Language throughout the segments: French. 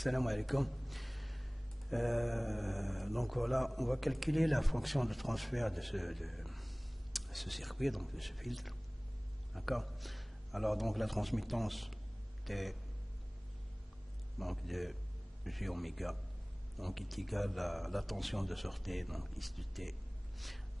Salam alaikum. Euh, donc voilà, on va calculer la fonction de transfert de ce, circuit, donc de ce filtre. D'accord? Alors donc la transmittance T donc de G oméga donc est égale à la tension de sortie, donc S de T,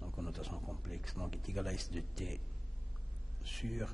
donc en notation complexe, donc est égal à S de T sur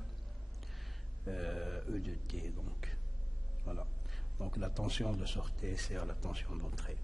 euh, E de T, donc voilà. Donc la tension de sortie c'est la tension d'entrée.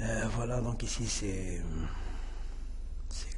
Euh, voilà, donc ici c'est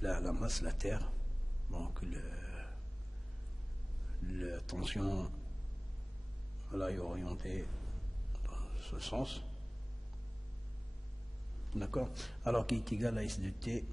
la, la, masse, la Terre, donc le, la tension voilà, est orientée dans ce sens. D'accord? Alors qui est égal à S de T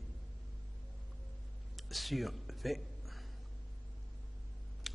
sur V,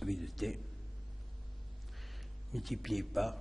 V de T, multiplié par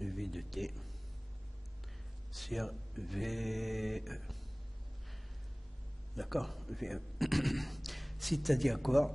V de T sur VE. D'accord VE. C'est-à-dire quoi?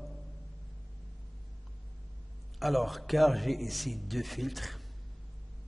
Alors, car j'ai ici deux filtres,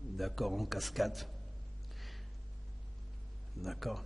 d'accord, en cascade. D'accord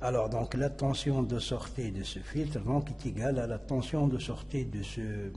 Alors, donc, la tension de sortie de ce filtre donc, est égale à la tension de sortie de ce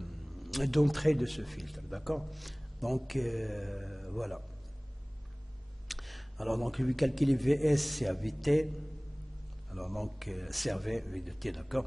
d'entrée de ce filtre, d'accord Donc, euh, voilà. Alors, donc, vais calculer VS, c'est à VT. Alors, donc, euh, V de T, d'accord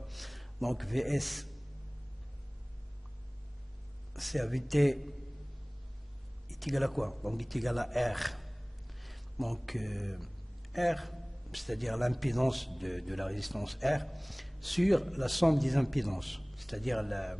Donc, VS, c'est à VT est égal à quoi? Donc, est égal à R. Donc, euh, R, c'est-à-dire l'impédance de, de, la résistance R, sur la somme des impédances, c'est-à-dire la,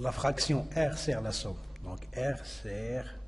la, fraction R sert la somme. Donc, R sert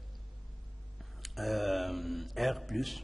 euh, R plus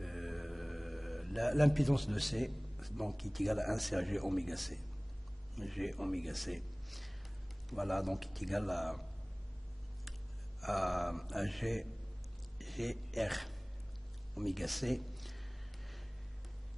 euh, l'impédance de C, donc qui est égale à 1 c'est G oméga C. G oméga C. Voilà, donc qui est égal à, à, à G, GR oméga C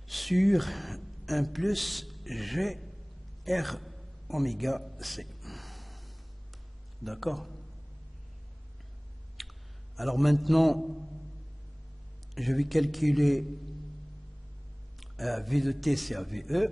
sur 1 plus GR oméga C. D'accord alors maintenant, je vais calculer euh, V de T, c'est à VE.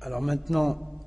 Alors maintenant,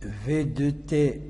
V de T,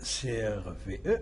c'est VE,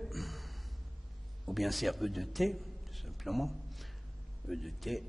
ou bien c'est E de T, simplement, E de T.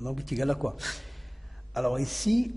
Donc, est égal à quoi Alors ici,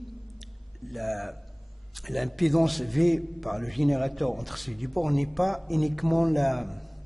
l'impédance V par le générateur entre ces deux ports n'est pas uniquement la...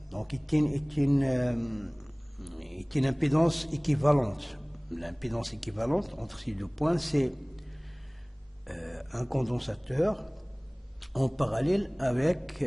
Donc, euh, est une impédance équivalente. L'impédance équivalente entre ces deux points, c'est euh, un condensateur en parallèle avec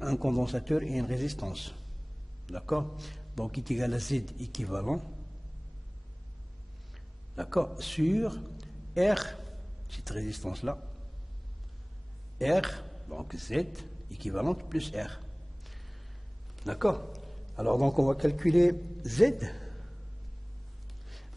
un condensateur et une résistance. D'accord donc est égal à Z équivalent, d'accord, sur R, cette résistance-là, R, donc Z équivalente plus R. D'accord Alors donc on va calculer Z,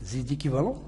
Z équivalent,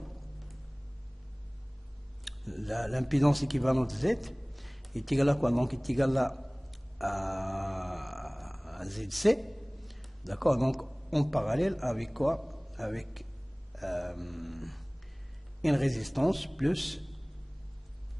l'impédance équivalente Z est égale à quoi? Donc est égale à, à, à ZC, d'accord Donc en parallèle avec quoi? Avec euh, une résistance plus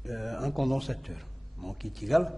euh, un condensateur. Donc, est égal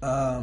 à.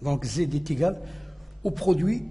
Donc, Z est égal au produit,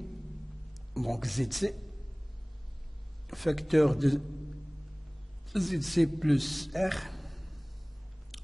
donc ZC, facteur de ZC plus R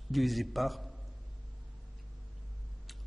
divisé par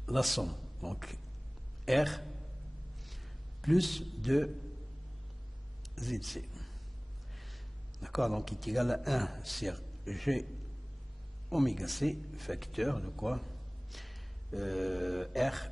la somme. Donc, R plus de ZC. D'accord Donc, est égal à 1 sur G oméga C, facteur de quoi? Euh, R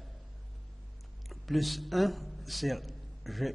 plus 1 sur G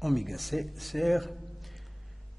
oméga C, c'est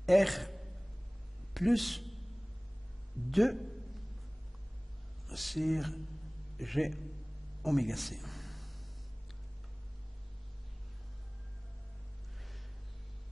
R plus 2 sur G oméga C.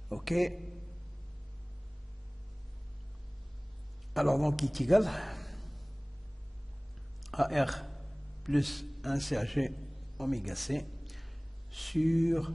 Ok. Alors, donc, est égal à R plus 1 CHG oméga C sur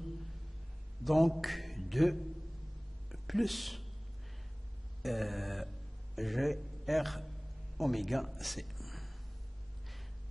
donc 2 plus euh, GR oméga C.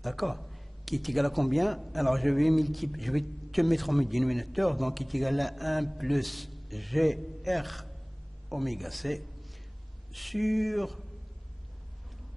D'accord Qui est égal à combien? Alors je vais multiplier, je vais te mettre en dénominateur, donc qui est égal à 1 plus GR oméga C sur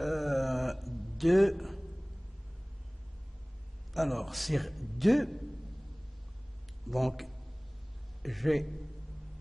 euh, 2 alors sur 2 donc G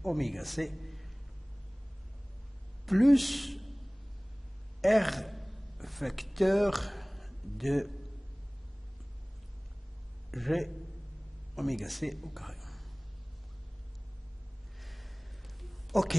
oméga C plus R facteur de G oméga C au carré. Ok,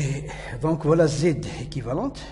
donc voilà Z équivalente.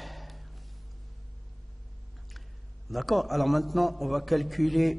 D'accord Alors maintenant, on va calculer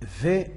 V.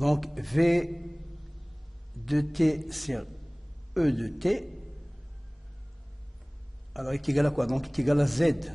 Donc V de T sur E de T. Alors est égal à quoi? Donc est égal à Z.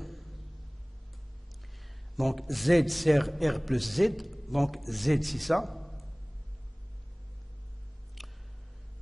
Donc Z sert R plus Z. Donc Z c'est ça.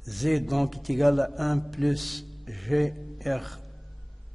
Z donc est égal à 1 plus GR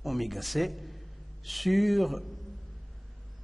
oméga C sur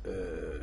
euh,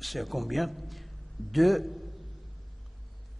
c'est combien? 2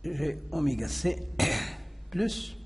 G oméga C plus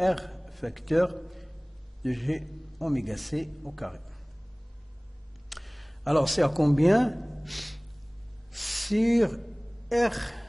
R facteur de G oméga C au carré. Alors c'est à combien? Sur R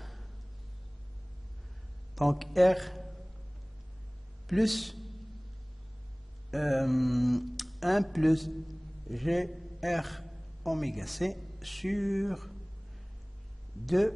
donc R plus 1 euh, plus GR oméga C sur 2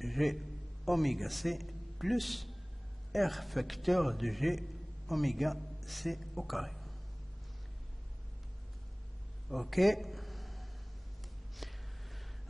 G oméga C plus R facteur de G oméga C au carré. OK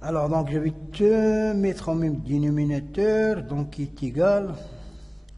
alors, donc, je vais te mettre en même dénominateur, donc qui est égal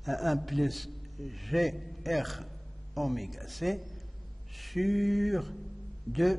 à 1 plus GR oméga C sur 2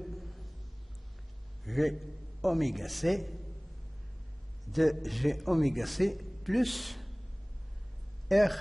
G oméga C de G oméga C plus R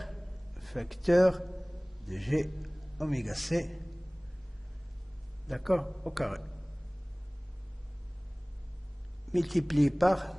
facteur de G oméga C, d'accord, au carré multiplié par.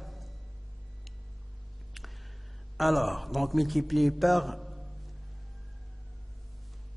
Alors, donc multiplié par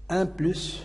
1 plus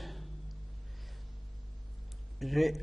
G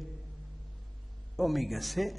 oméga C.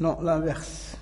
Non, l'inverse.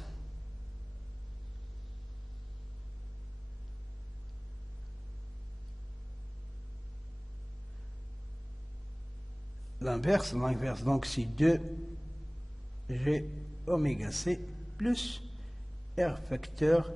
L'inverse, l'inverse, donc c'est 2 G oméga C plus R facteur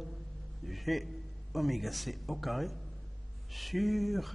G oméga C au carré sur,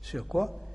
sur quoi?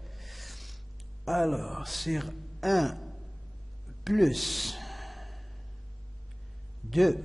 Alors, sur 1 plus 2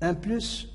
1 plus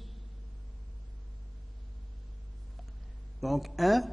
donc 1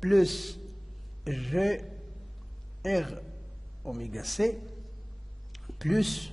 plus G R oméga C plus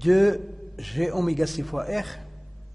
2G oméga C fois R,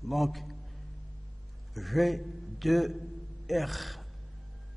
donc G2R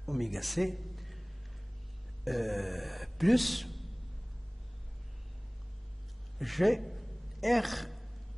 oméga C euh, plus G R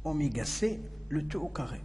oméga C, le tout au carré.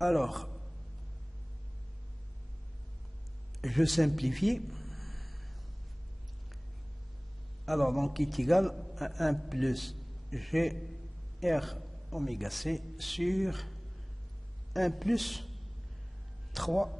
Alors, je simplifie. Alors, donc, est égal à 1 plus GR oméga C sur 1 plus 3,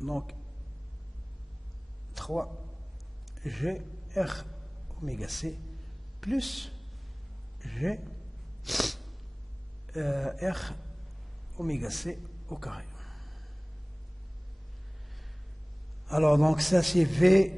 donc 3 GR oméga C plus G euh, R oméga C au carré. Alors, donc ça c'est V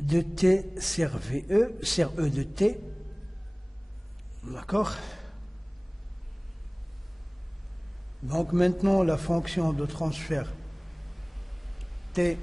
de T sur VE, sur E de T. D'accord? Donc maintenant, la fonction de transfert T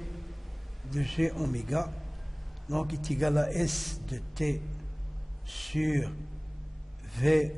de G oméga, donc est égal à S de T sur V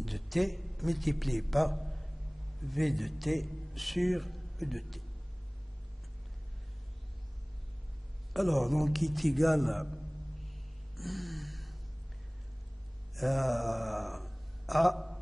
de T multiplié par V de T sur E de T. Alors, donc, est égal à, à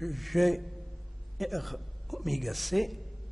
G R oméga C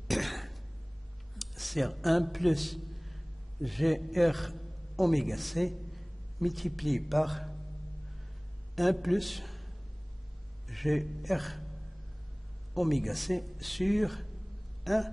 c'est 1 plus GR oméga C multiplié par 1 plus GR oméga C sur 1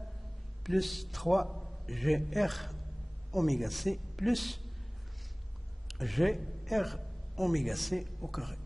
plus 3 GR oméga C plus GR oméga C au carré.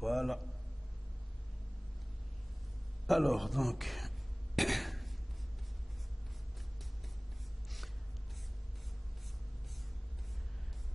Voilà. Alors, donc,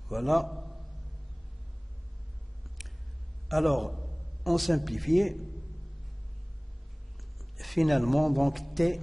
voilà. Alors, on simplifié, finalement, donc T,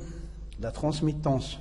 la transmittance,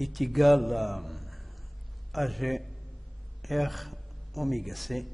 est égale à AG R oméga C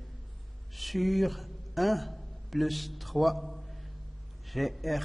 sur 1 plus 3 GR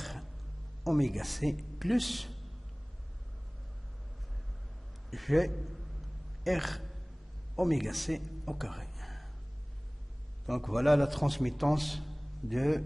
oméga C plus GR oméga C au carré. Donc voilà la transmittance de,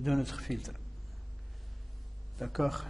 notre filtre. D'accord?